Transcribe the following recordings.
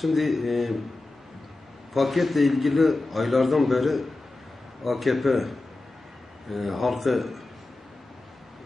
Şimdi e, paketle ilgili aylardan beri AKP e, halkı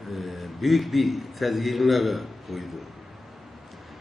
e, büyük bir tedbirlere koydu.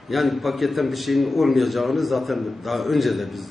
Yani paketten bir şeyin olmayacağını zaten daha önce de biz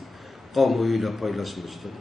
kamuoyuyla paylaşmıştık.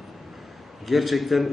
Gerçekten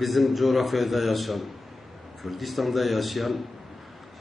bizim coğrafyada yaşayan, Kürdistan'da yaşayan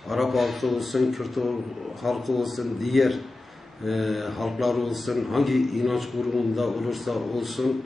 Arap halkı olsun, Kürt halkı olsun, diğer halklar olsun, hangi inanç grubunda olursa olsun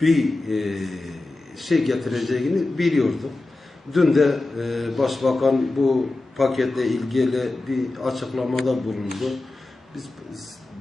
bir e, şey getireceğini biliyorduk. Dün de e, Başbakan bu paketle ilgili bir açıklamada bulundu. Biz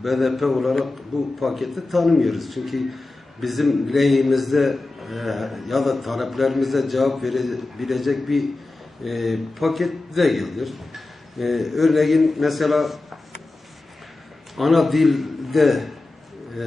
BDP olarak bu paketi tanımıyoruz. Çünkü bizim lehimizde e, ya da taleplerimize cevap verebilecek bir paket değildir. Örneğin mesela ana dilde e,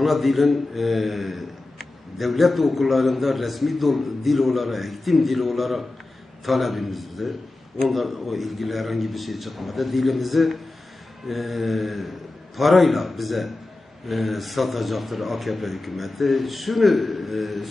ana dilin e, devlet okullarında resmi dil- dil olarak, eğitim dili olarak talebimizdi. Ondan o ilgili herhangi bir şey çıkmadı. Dilimizi e, parayla bize e, satacaktır AKP hükümeti. Şunu e,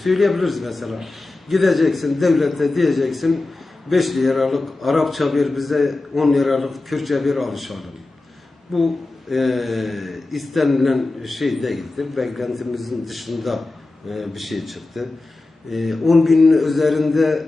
söyleyebiliriz mesela. Gideceksin devlete diyeceksin 5 liralık Arapça bir bize 10 liralık Kürtçe bir alışalım. Bu e, istenilen şey değildir. Beklentimizin dışında e, bir şey çıktı. E, 10 binin üzerinde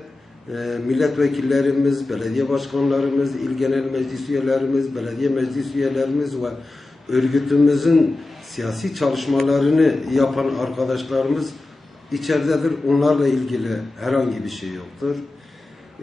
e, milletvekillerimiz, belediye başkanlarımız, il genel meclis üyelerimiz, belediye meclis üyelerimiz ve örgütümüzün siyasi çalışmalarını yapan arkadaşlarımız içeridedir. Onlarla ilgili herhangi bir şey yoktur.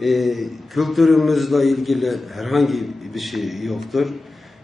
E, kültürümüzle ilgili herhangi bir şey yoktur.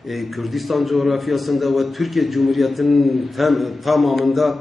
E, Kürdistan coğrafyasında ve Türkiye Cumhuriyeti'nin tam, tamamında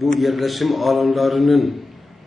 bu yerleşim alanlarının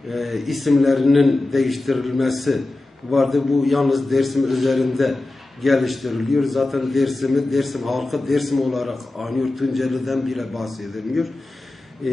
e, isimlerinin değiştirilmesi vardı. Bu yalnız Dersim üzerinde geliştiriliyor. Zaten Dersim'i, Dersim halkı Dersim olarak anıyor. Tunceli'den bile bahsedilmiyor. E,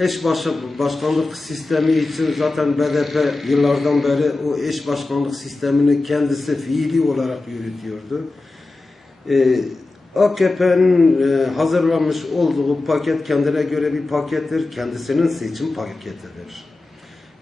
eş baş, başkanlık sistemi için zaten BDP yıllardan beri o eş başkanlık sistemini kendisi fiili olarak yürütüyordu. Ee, AKP'nin e, hazırlamış olduğu paket kendine göre bir pakettir. Kendisinin seçim paketidir.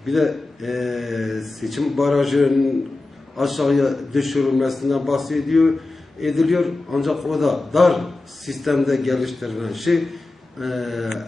Bir de e, seçim barajının aşağıya düşürülmesinden bahsediyor, ediliyor. Ancak o da dar sistemde geliştirilen şey e,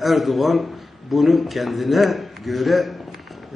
Erdoğan bunu kendine göre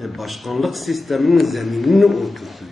e, başkanlık sisteminin zeminini oturtuyor.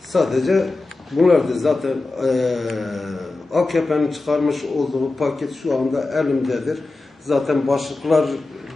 Sadece bunlar da zaten eee AKP'nin çıkarmış olduğu paket şu anda elimdedir. Zaten başlıklar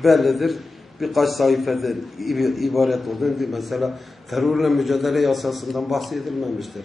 bellidir. Birkaç sayfadan ib- ibaret olduğunu mesela terörle mücadele yasasından bahsedilmemiştir.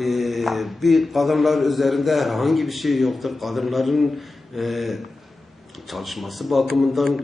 Eee, bir kadınlar üzerinde herhangi bir şey yoktur. Kadınların eee çalışması bakımından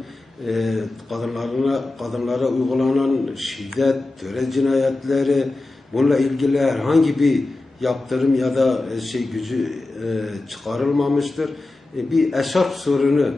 e, kadınlarına kadınlara uygulanan şiddet, töre cinayetleri bununla ilgili herhangi bir yaptırım ya da e, şey gücü e, çıkarılmamıştır. E, bir eşarp sorunu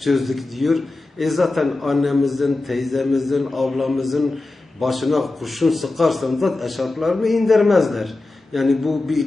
çözdük diyor. E zaten annemizin, teyzemizin, ablamızın başına kurşun sıkarsan da eşarplarını indirmezler. Yani bu bir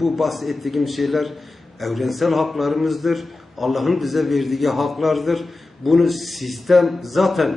bu bahsettiğim şeyler evrensel haklarımızdır. Allah'ın bize verdiği haklardır. Bunu sistem zaten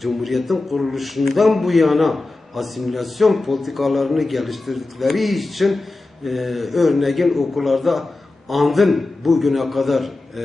Cumhuriyet'in kuruluşundan bu yana asimilasyon politikalarını geliştirdikleri için e, örneğin okullarda andın bugüne kadar e,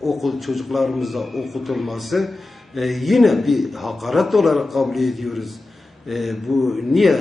okul çocuklarımıza okutulması e, yine bir hakaret olarak kabul ediyoruz. E, bu niye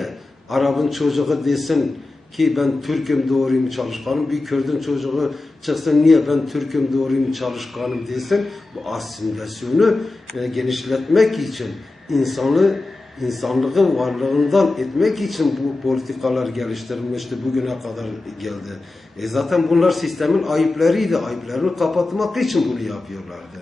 Arap'ın çocuğu desin ki ben Türk'üm doğruyum çalışkanım. Bir Kürt'ün çocuğu çıksın niye ben Türk'üm doğruyum çalışkanım desin. Bu asimilasyonu e, genişletmek için insanı insanlığı varlığından etmek için bu politikalar geliştirilmişti. Bugüne kadar geldi. E zaten bunlar sistemin ayıplarıydı. Ayıplarını kapatmak için bunu yapıyorlardı.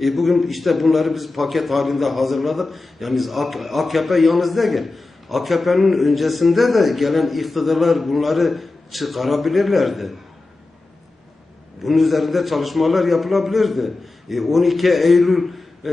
E bugün işte bunları biz paket halinde hazırladık. Yani AKP yalnız değil. AKP'nin öncesinde de gelen iktidarlar bunları çıkarabilirlerdi. Bunun üzerinde çalışmalar yapılabilirdi. E 12 Eylül e,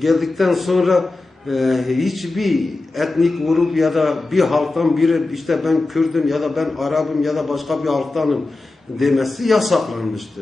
geldikten sonra e, hiçbir etnik grup ya da bir halktan biri işte ben Kürdüm ya da ben Arap'ım ya da başka bir halktanım demesi yasaklanmıştı.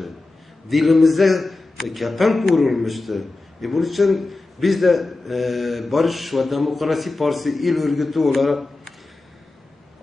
Dilimize e, kepenk. E bunun için biz de e, Barış ve Demokrasi Partisi il örgütü olarak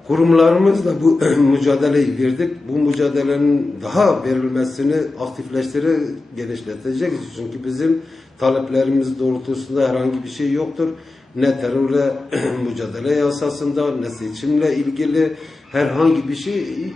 kurumlarımızla bu mücadeleyi verdik. Bu mücadelenin daha verilmesini aktifleştirerek genişleteceğiz. Çünkü bizim taleplerimiz doğrultusunda herhangi bir şey yoktur. Ne terörle mücadele yasasında ne seçimle ilgili herhangi bir şey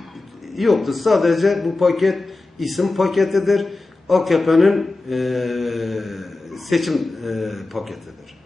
yoktur. Sadece bu paket isim paketidir. AKP'nin eee, seçim eee, paketidir.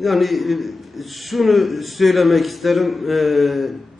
Yani e, şunu söylemek isterim. e,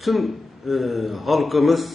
tüm e, halkımız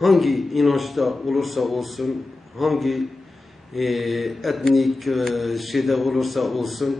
hangi inançta olursa olsun, hangi e, etnik e, şeyde olursa olsun,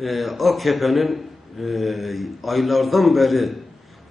e, AKP'nin e, aylardan beri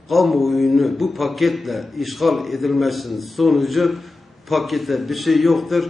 kamuoyunu bu paketle işgal edilmesinin sonucu pakette bir şey yoktur.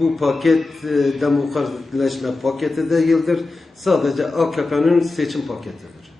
Bu paket e, demokratikleşme paketi değildir. Sadece AKP'nin seçim paketidir.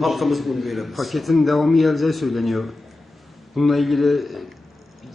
Halkımız bunu böyle bilsin. Paketin devamı geleceği söyleniyor. Bununla ilgili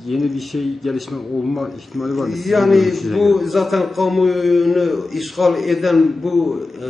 yeni bir şey gelişme olma ihtimali var mı? Sizin Yani bu göre? zaten kamuoyunu işgal eden bu e,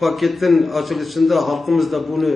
paketin açılışında halkımız da bunu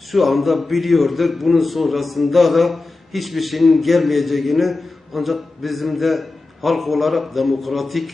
şu anda biliyordur. Bunun sonrasında da hiçbir şeyin gelmeyeceğini ancak bizim de halk olarak demokratik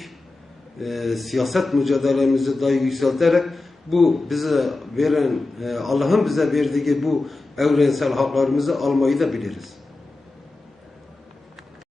e, siyaset mücadelemizi daha yükselterek bu bize veren e, Allah'ın bize verdiği bu evrensel haklarımızı almayı da biliriz.